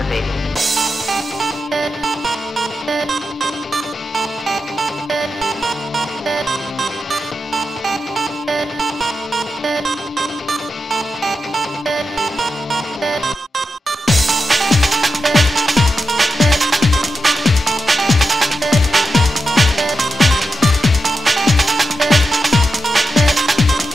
activated.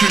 You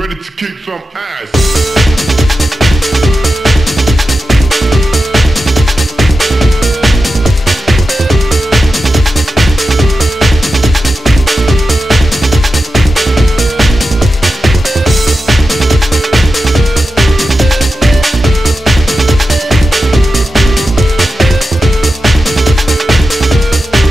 ready to kick some ass?